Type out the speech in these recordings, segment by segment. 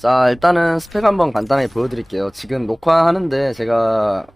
자, 일단은 스펙 한번 간단하게 보여드릴게요. 지금 녹화하는데 제가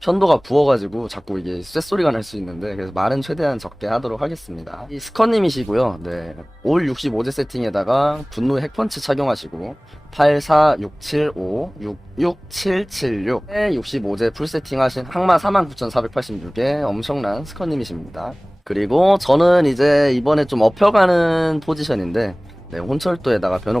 편도가 부어가지고 자꾸 이게 쇳소리가 날 수 있는데 그래서 말은 최대한 적게 하도록 하겠습니다. 이 스커님이시고요. 네. 올 65제 세팅에다가 분노 핵펀치 착용하시고 84675 66776 65제 풀 세팅하신 항마 49,486의 엄청난 스커님이십니다. 그리고 저는 이제 이번에 좀 업혀가는 포지션인데 네, 혼철도에다가 변호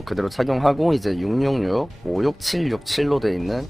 그대로 착용하고 이제 666, 56767로 돼 있는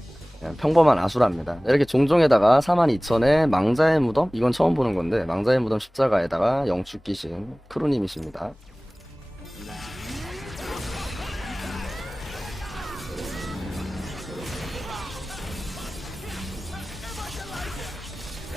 평범한 아수라입니다. 이렇게 종종에다가 42,000에 망자의 무덤? 이건 처음 보는 건데 망자의 무덤 십자가에다가 영축 끼신 크루님이십니다.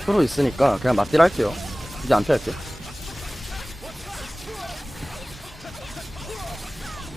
크루 있으니까 그냥 맞딜 할게요. 이제 안 피할게.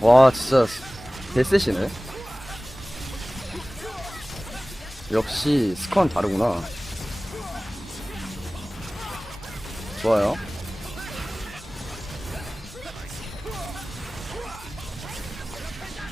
와 진짜 개쎄시네. 역시 스컨 다르구나. 좋아요.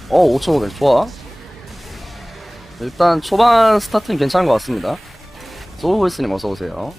어, 5,500 좋아. 일단 초반 스타트는 괜찮은 것 같습니다. 소울보이스님 어서오세요.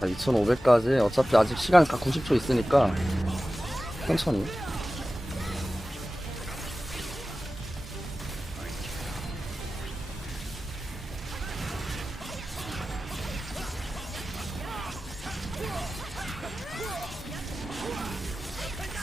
자, 2500까지 어차피 아직 시간 각 90초 있으니까 천천히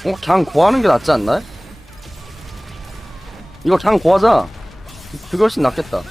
어, 그냥 고하는 게 낫지 않나? 이거 그냥 고하자. 그게 훨씬 낫겠다.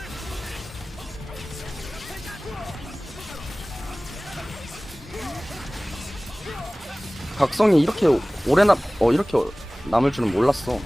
각성이 이렇게 오래 남, 어, 이렇게 남을 줄은 몰랐어.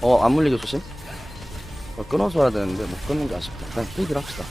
어, 안 물리게 조심. 어, 끊어줘야 되는데, 못 끊는 게 아쉽다. 그냥 페이드를 합시다.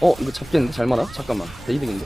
어, 이거 잡겠는데? 잘 말아? 잠깐만. 베이딩인데.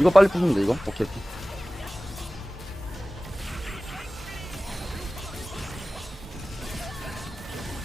이거 빨리 부수면 돼, 이거. 오케이, 오케이.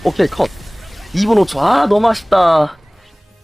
오케이 컷. 2분 5초. 아 너무 아쉽다.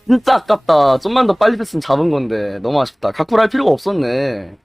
진짜 아깝다. 좀만 더 빨리 됐으면 잡은 건데. 너무 아쉽다. 가쿠를 할 필요가 없었네.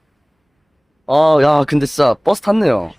아 야 근데 진짜 버스 탔네요.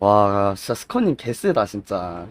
와 진짜 스커님 개쎄다 진짜.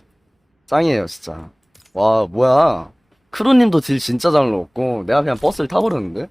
짱이에요 진짜. 와 뭐야. 크루님도 딜 진짜 잘 넣었고 내가 그냥 버스를 타버렸는데?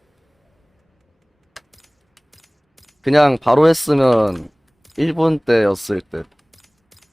그냥 바로 했으면 1분 때였을 듯.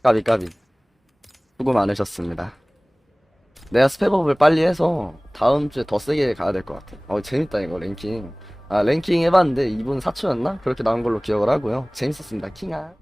까비 까비 수고 많으셨습니다. 내가 스펙업을 빨리 해서 다음 주에 더 세게 가야 될 것 같아. 어, 재밌다, 이거, 랭킹. 아, 랭킹 해봤는데 2분 4초였나? 그렇게 나온 걸로 기억을 하고요. 재밌었습니다, 킹아.